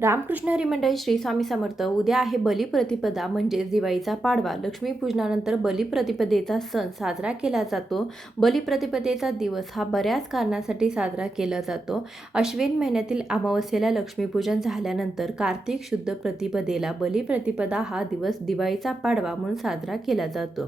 रामकृष्ण हरिमंडळी श्री स्वामी समर्थ. उद्या आहे बलिप्रतिपदा म्हणजेच दिवाळीचा पाडवा. लक्ष्मीपूजनानंतर बलिप्रतिपदेचा सण साजरा केला जातो. बलिप्रतिपदेचा दिवस हा बऱ्याच कारणासाठी साजरा केला जातो. अश्विन महिन्यातील अमावस्येला लक्ष्मीपूजन झाल्यानंतर कार्तिक शुद्ध प्रतिपदेला बलिप्रतिपदा हा दिवस दिवाळीचा पाडवा म्हणून साजरा केला जातो.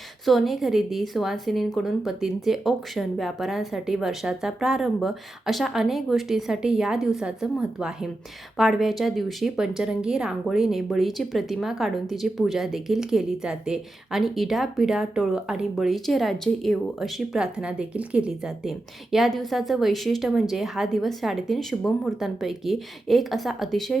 सोने खरेदी सुवासिनींकडून पतींचे औक्षण व्यापारांसाठी वर्षाचा प्रारंभ अशा अनेक गोष्टींसाठी या दिवसाचं महत्त्व आहे. पाडव्या पाडव्याच्या दिवशी पंचरंगी रांगोळीने बळीची प्रतिमा काढून तिची पूजा देखील केली जाते आणि इडा पिडा टोळो आणि बळीचे राज्य येवो अशी प्रार्थना देखील केली जाते. या दिवसाचं वैशिष्ट्य म्हणजे हा दिवस साडेतीन शुभमुहूर्तांपैकी एक असा अतिशय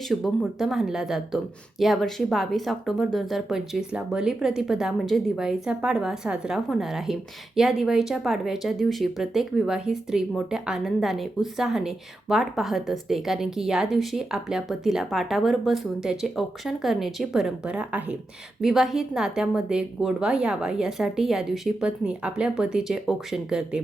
शुभ मुहूर्त मानला जातो. यावर्षी बावीस ऑक्टोबर दोन हजार पंचवीसला बलिप्रतिपदा म्हणजे दिवाळीचा पाडवा साजरा होणार आहे. या दिवाळीच्या पाडव्याच्या दिवशी प्रत्येक विवाहित स्त्री मोठ्या आनंदाने उत्साहाने वाट पाहत असते कारण की या दिवशी आपल्या पतीला पाटावर बसून त्याचे औक्षण करण्याची परंपरा आहे. विवाहित नात्यामध्ये गोडवा यावा यासाठी या दिवशी पत्नी आपल्या पतीचे औक्षण करते.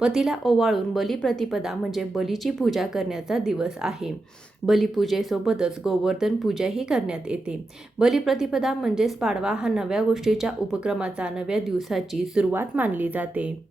पतीला ओवाळून बलिप्रतिपदा म्हणजे बलीची पूजा करण्याचा दिवस आहे. बलिपूजेसोबतच गोवर्धन पूजाही करण्यात येते. बलिप्रतिपदा म्हणजेच पाडवा हा नव्या गोष्टीच्या उपक्रमाचा नव्या दिवसाची सुरुवात मानली जाते.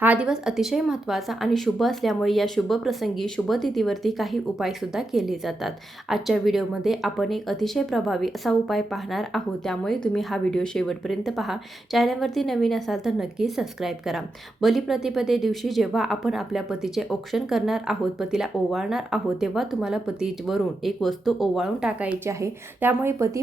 हा दिवस अतिशय महत्त्वाचा आणि शुभ असल्यामुळे या शुभ प्रसंगी शुभ तिथीवरती काही उपायसुद्धा केले जातात. आजच्या व्हिडिओमध्ये आपण एक अतिशय प्रभावी असा उपाय पाहणार आहोत. त्यामुळे तुम्ही हा व्हिडिओ शेवटपर्यंत पहा. चॅनलवरती नवीन असाल तर नक्की सबस्क्राईब करा. बलिप्रतिपदे दिवशी जेव्हा आपण आपल्या पतीचे औक्षण करणार आहोत पतीला ओवाळणार आहोत तेव्हा तुम्हाला पतीवरून एक वस्तू ओवाळून टाकायची आहे. त्यामुळे पती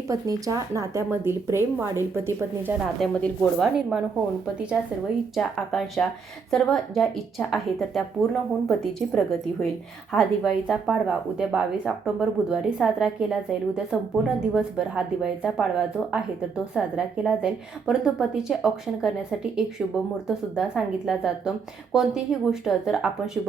पत्नीच्या नात्यामधील प्रेम वाढेल. पती पत्नीच्या नात्यामधील गोडवा निर्माण होऊन पतीच्या सर्व इच्छा आकांक्षा सर्व ज्या इच्छा आहेत तर त्या पूर्ण होऊन पतीची प्रगती होईल. हा दिवाळीचा पाडवा उद्या बावीस ऑक्टोबर बुधवारी साजरा केला जाईल. उद्या संपूर्ण दिवसभर हा दिवाळीचा पाडवा जो आहे तर तो साजरा केला जाईल. परंतु पतीचे औक्षण करण्यासाठी एक शुभ मुहूर्त सुद्धा सांगितला जातो. कोणतीही गोष्ट जर आपण शुभ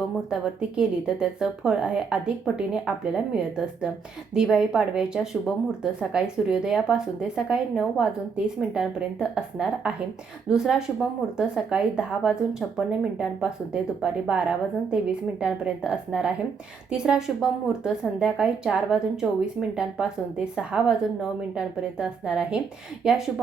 मुहूर्तावरती केली तर त्याचं फळ आहे अधिक पटीने आपल्याला मिळत असतं. दिवाळी पाडव्याच्या शुभ मुहूर्त सकाळी सूर्योदयापासून ते सकाळी नऊ वाजून तीस मिनिटांपर्यंत असणार आहे. दुसरा शुभ मुहूर्त सकाळी दहा वाजून छप्पन बावन्न मिनिटांपासून ते दुपारी बारा वाजून तेवीस मिनिटांपर्यंत असणार आहे. तिसरा शुभ मुहूर्त संध्याकाळी चार वाजून चोवीस मिनिटांपासून ते सहा वाजून नऊ मिनिटांपर्यंत असणार आहे. या शुभ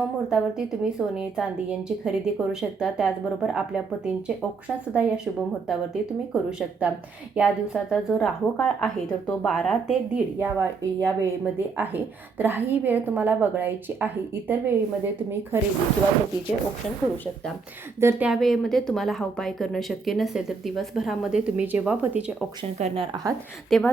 मुहूर्तावरती तुम्ही सोने चांदी यांची खरेदी करू शकता. त्याचबरोबर आपल्या पतींचे औक्षण सुद्धा या शुभ मुहूर्तावरती तुम्ही करू शकता. या दिवसाचा जो राहू काळ आहे तर तो बारा ते दीड या वा या वेळेमध्ये आहे. तर ही वेळ तुम्हाला वगळायची आहे. इतर वेळेमध्ये तुम्ही खरेदी किंवा पतीचे औक्षण करू शकता. जर त्या वेळेमध्ये तुम्हाला हा उपाय करणं शक्य नसेल तर दिवसभरामध्ये तुम्ही जेव्हा पतीचे औक्षण करणार आहात तेव्हा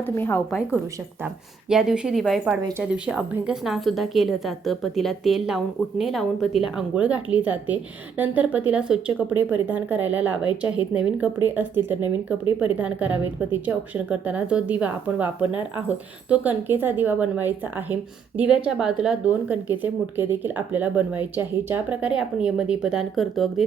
तुम्ही हा उपाय करू शकता. या दिवशी दिवाळी पाडव्याच्या दिवशी अभ्यंग स्नानसुद्धा केलं जातं. पतीला तेल लावून उठणे लावून पतीला आंघोळ घातली जाते. नंतर पतीला स्वच्छ कपडे परिधान करायला लावायचे आहेत. नवीन कपडे असतील तर नवीन कपडे परिधान करावेत. पतीचे औक्षण करताना जो दिवा आपण वापरणार आहोत तो कणकेचा दिवा बनवायचा आहे. दिव्याच्या बाजूला दोन कणकेचे मुटके देखील आपल्याला बनवायचे आहे. ज्या प्रकारे आपण यमदीपदान करतो अगदी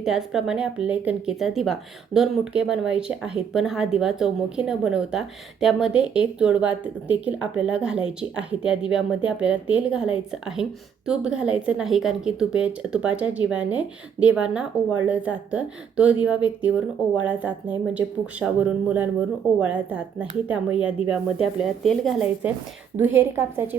त्याचप्रमाणे आपल्याला एक कणकेचा दिवा दोन मुटके बनवायचे आहेत. पण हा दिवा चौमुखी न बनवता त्यामध्ये एक जोडवा देखील आपल्याला घालायची आहे. त्या दिव्यामध्ये आपल्याला तेल घालायचं आहे. तूप घालायचं नाही कारण की तुपे तुपाच्या जीवाने देवांना ओवाळलं जातं. तो दिवा व्यक्तीवरून ओवाळा जात नाही. म्हणजे पुक्षावरून मुलांवरून ओवाळा जात नाही. त्यामुळे या दिव्यामध्ये आपल्याला तेल घालायचं आहे दुहेरी कापसाची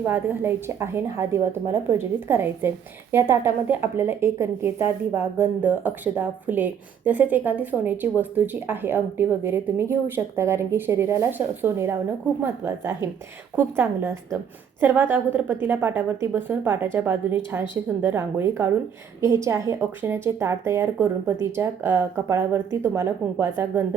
वाद घालायची आहे आणि हा दिवा तुम्हाला प्रज्वलित करायचा आहे या ताटामध्ये आपल्याला एक कणकेचा दिवा गंध अक्षदा फुले तसेच एखादी सोन्याची वस्तू जी आहे अंगठी वगैरे तुम्ही घेऊ शकता. कारण की शरीराला श सोने लावणं खूप महत्त्वाचं आहे. खूप चांगलं असतं. सर्वात अगोदर पतीला पाटावरती बसून पाटाच्या बाजूने छानशी सुंदर रांगोळी काढून घ्यायची आहे. औक्षणाचे ताट तयार करून पतीच्या कपाळावरती तुम्हाला कुंकवाचा गंध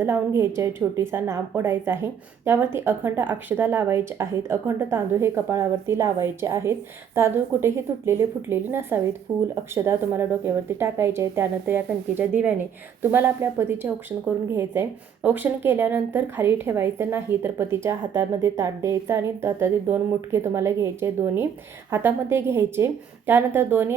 लावून घ्यायचा आहे. छोटीसा नाम ओढायचा आहे. त्यावरती अखंड अक्षता लावायचे आहेत. अखंड तांदूळ हे कपाळावरती लावायचे आहेत. तांदूळ कुठेही तुटलेले फुटलेले नसावेत. फूल अक्षता तुम्हाला डोक्यावरती टाकायचे आहे. त्यानंतर या कणकेच्या दिव्याने तुम्हाला आपल्या पतीचे औक्षण करून घ्यायचं आहे. औक्षण केल्यानंतर खाली ठेवायचं नाही तर पतीच्या हातामध्ये ताट द्यायचं आणि हातातील दोन मुटके तुम्हाला घ्यायचे दोन्ही हातामध्ये घ्यायचे. त्यानंतर दोन्ही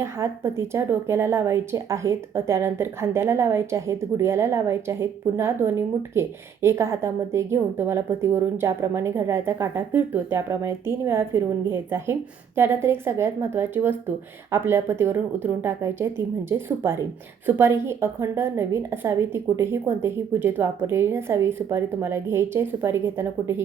हात पतीच्या डोक्याला लावायचे आहेत. त्यानंतर खांद्याला लावायचे आहेत गुडघ्याला लावायचे आहेत. पुन्हा दोन्ही मुटके एका हातामध्ये घेऊन तुम्हाला पतीवरून ज्याप्रमाणे घड्याळाचा काटा फिरतो त्याप्रमाणे तीन वेळा फिरवून घ्यायचा आहे. त्यानंतर एक सगळ्यात महत्त्वाची वस्तू आपल्या पतीवरून उतरून टाकायची आहे ती म्हणजे सुपारी. सुपारी ही अखंड नवीन असावी. ती कुठेही कोणत्याही पूजेत वापरलेली नसावी. सुपारी तुम्हाला घ्यायची आहे. सुपारी घेताना कुठेही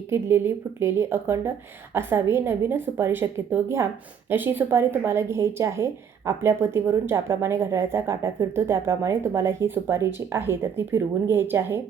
किडलेली फुटलेली अखंड असावी. नवीन सुपारी सुपारी शक्यतो घ्या. अशी सुपारी तुम्हाला घ्यायची आहे. आपल्या पतीवरून ज्याप्रमाणे घड्याळाचा काटा फिरतो त्याप्रमाणे तुम्हाला ही सुपारी जी आहे तर ती फिरवून घ्यायची आहे.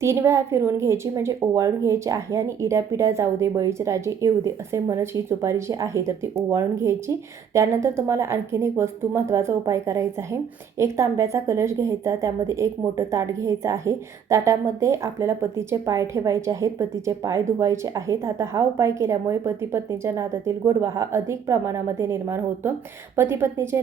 तीन वेळा फिरवून घ्यायची म्हणजे ओवाळून घ्यायची आहे आणि इडापिडा जाऊ दे बळीचे राजे येऊ दे असे म्हणत ही सुपारी जी आहे तर ती ओवाळून घ्यायची. त्यानंतर तुम्हाला आणखीन एक वस्तू महत्त्वाचा उपाय करायचा आहे. एक तांब्याचा कलश घ्यायचा त्यामध्ये एक मोठं ताट घ्यायचं आहे. ताटामध्ये आपल्याला पतीचे पाय ठेवायचे आहेत पतीचे पाय धुवायचे आहेत. आता हा उपाय केल्यामुळे पती पत्नीच्या नात्यातील गोडवा हा अधिक प्रमाणामध्ये निर्माण होतो. पती पत्नीचे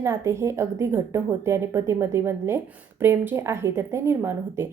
नाते हे अगदी घट्ट होते आणि पतीमतीमधले प्रेम जे आहे तर ते निर्माण होते.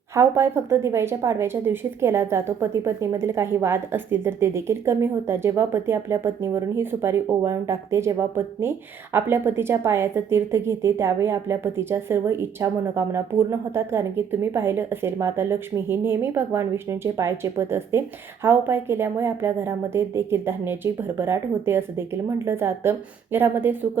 हा उपाय फक्त दिवाळीच्या पाडव्याच्या दिवशीच केला जातो. पती पत्नीमधील काही वाद असतील तर ते देखील कमी होतात. जेव्हा पती आपल्या पत्नीवरून ही सुपारी ओवाळून टाकते जेव्हा पत्नी आपल्या पतीच्या पायाचं तीर्थ घेते त्यावेळी आपल्या पतीच्या सर्व इच्छा मनोकामना पूर्ण होतात. कारण की तुम्ही पाहिलं असेल माता लक्ष्मी ही नेहमी भगवान विष्णूंचे पाय चेपत असते. हा उपाय केल्यामुळे आपल्या घरामध्ये देखील धान्याची भरभराट होते असं देखील म्हटलं जातं. घरामध्ये सुख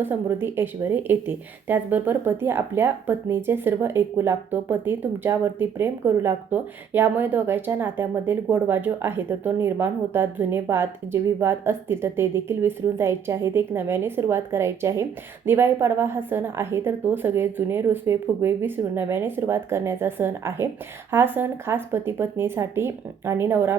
समृद्धी ऐश्वर येते. त्याचबरोबर पती आपल्या पत्नीचे सर्व ऐकू लागतो. पती तुमच्यावरती प्रेम करू लागतो. यामुळे दोघांच्या नात्यामधील गोडवा जो आहे तर तो निर्माण होतात. जुने वाद जे विवाद असतील तर ते देखील विसरून जायचे आहेत. एक नव्याने सुरुवात करायची आहे. दिवाळी पाडवा हा सण आहे तर तो सगळे जुने रुसवे फुगवे विसरून नव्याने सुरुवात करण्याचा सण आहे. हा सण खास पती पत्नीसाठी आणि नवरा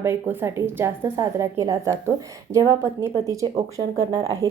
बायकोसाठी जास्त साजरा केला जातो. जेव्हा पत्नी पतीचे औक्षण करणार आहे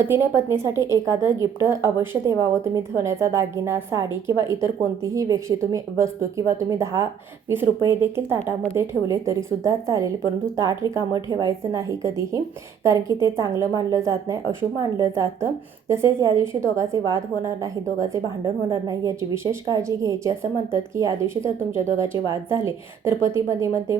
पतीने पत्नीसाठी एखादं गिफ्ट अवश्य ठेवावं. तुम्ही सोन्याचा दागिना साडी किंवा इतर कोणतीही वेक्षी तुम्ही वस्तू किंवा तुम्ही दहा वीस रुपये देखील ताटामध्ये ठेवले तरीसुद्धा चालेल. परंतु ताट रिकामं ठेवायचं नाही कधीही कारण की ते चांगलं मानलं जात नाही. अशुभ मानलं जातं. तसेच या दिवशी दोघांचे वाद होणार नाही दोघांचे भांडण होणार नाही याची विशेष काळजी घ्यायची. असं म्हणतात की या दिवशी जर तुमच्या दोघांचे वाद झाले तर पती पतीमध्ये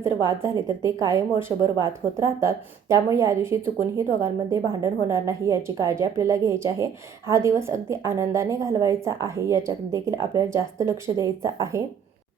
जर वाद झाले तर ते कायम वर्षभर वाद होत राहतात. त्यामुळे या दिवशी चुकूनही दोघांमध्ये भांडण होणार नाही याची काळजी आपल्याला घ्यायची आहे. हा दिवस अगदी आनंदाने घालवायचा आहे. याच्यात देखील आपल्याला जास्त लक्ष द्यायचं आहे.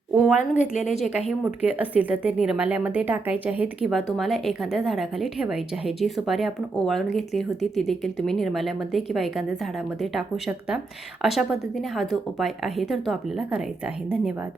ओवाळून घेतलेले जे काही मुटके असतील तर ते निर्माल्यामध्ये टाकायचे आहेत किंवा तुम्हाला एखाद्या झाडाखाली ठेवायचे आहे. जी सुपारी आपण ओवाळून घेतली होती ती देखील तुम्ही निर्माल्यामध्ये किंवा एखाद्या झाडामध्ये टाकू शकता. अशा पद्धतीने हा जो उपाय आहे तर तो आपल्याला करायचा आहे. धन्यवाद.